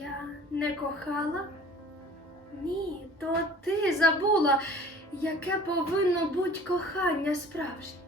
я не кохала? Ні, то ти забула, яке повинно бути кохання справжнє.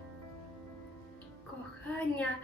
Кохання,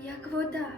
як вода,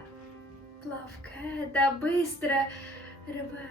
плавке та бистре рве,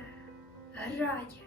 грає,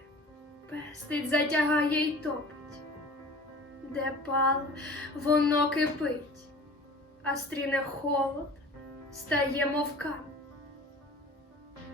пестить, затягає й топить. Де пал, воно кипить, а стріне холод, стає мов.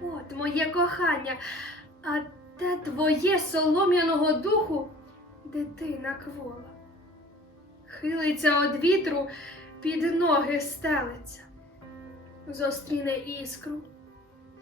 От моє кохання, а те твоє солом'яного духу дитина квола. Хилиться од вітру, під ноги стелиться, зостріне іскру,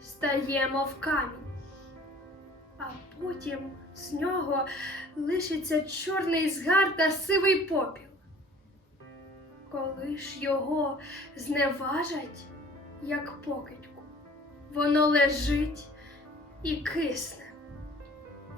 стає мов камінь, а потім з нього лишиться чорний згар та сивий попіл. Коли ж його зневажать, як покидьку, воно лежить і кисне,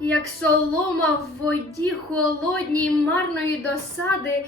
як солома в воді холодній марної досади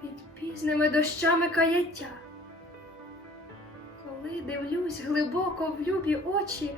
під пізними дощами каяття. Коли дивлюсь глибоко в любі очі,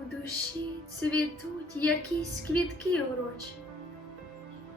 в душі цвітуть якісь квітки урочі.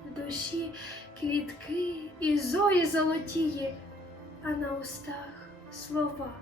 В душі квітки і зої золотії, а на устах слова,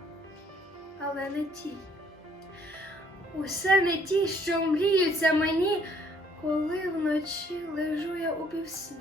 але не ті. Усе не ті, що мріються мені, коли вночі лежу я у півсні.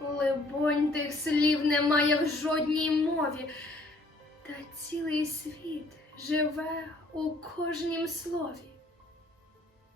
Либонь, тих слів немає в жодній мові, та цілий світ живе у кожнім слові.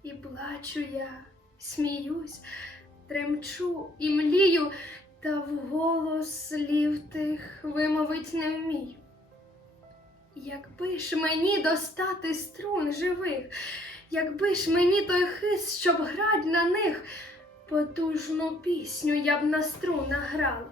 І плачу я, сміюсь, тремчу і млію, та вголос слів тих вимовить не вмію. Якби ж мені достати струн живих, якби ж мені той хист, щоб грать на них, потужну пісню я б на струнах грала.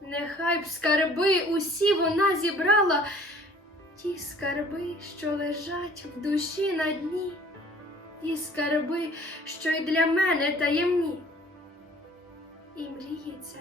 Нехай б скарби усі вона зібрала, ті скарби, що лежать в душі на дні, ті скарби, що й для мене таємні. І мріється,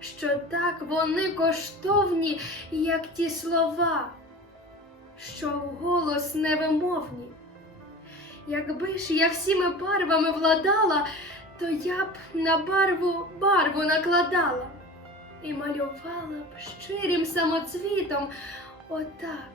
що так вони коштовні, як ті слова, що вголос невимовні. Якби ж я всіми барвами владала, то я б на барву барву накладала і малювала б щирим самоцвітом, отак,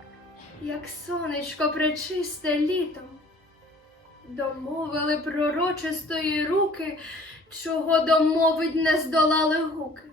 як сонечко пречисте літом. Домовили пророчистої руки, чого домовить не здолали гуки.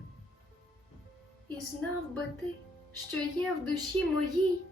І знав би ти, що є в душі моїй,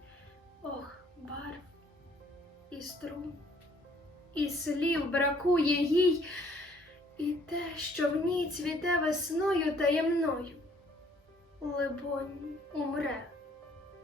ох, барв і струн, і слів бракує їй, і те, що в ній цвіте весною таємною, либонь, умре,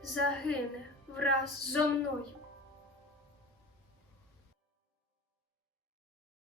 загине враз зо мною.